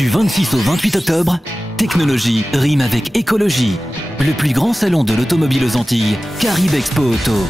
Du 26 au 28 octobre, technologie rime avec écologie. Le plus grand salon de l'automobile aux Antilles, Carib Expo Auto.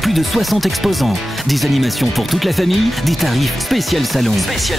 Plus de 60 exposants, des animations pour toute la famille, des tarifs spécial salon. Spécial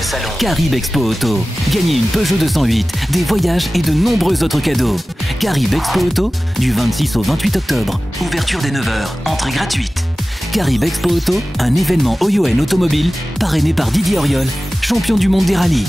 Expo Auto. Gagnez une Peugeot 208, des voyages et de nombreux autres cadeaux. Carib Expo Auto, du 26 au 28 octobre. Ouverture dès 9h. Entrée gratuite. Carib Expo Auto, un événement OYON automobile parrainé par Didier Auriol, champion du monde des rallyes.